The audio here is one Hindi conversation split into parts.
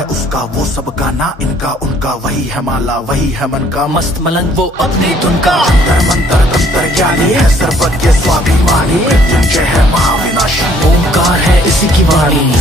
है उसका वो सब गाना, इनका उनका, वही है माला, वही है मन का मस्त मलंग, वो अपनी धुन का। अंतर मंतर तंत्र ज्ञानी है, सर्वज्ञ स्वाभिमानी मृत्युंजय है महाविनाशी। ओंकार है इसी की वाणी।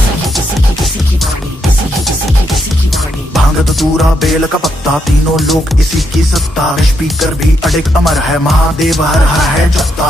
दूरा बेल का पत्ता, तीनों लोग इसी की सत्ता। स्पीकर भी अडिग अमर है, महादेव हर है जत्ता।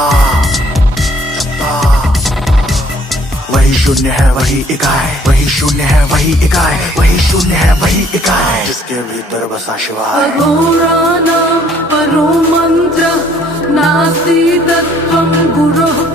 वही शून्य है, वही इकाई। वही शून्य है, वही इकाई। वही शून्य है, वही इकाई। जिसके भीतर बसा शिवा परो मंत्र नास्ति तत्वम गुरुः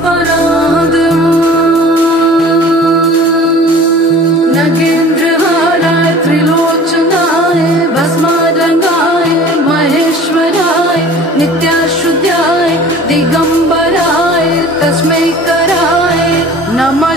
त्रिलोचनाय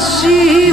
心。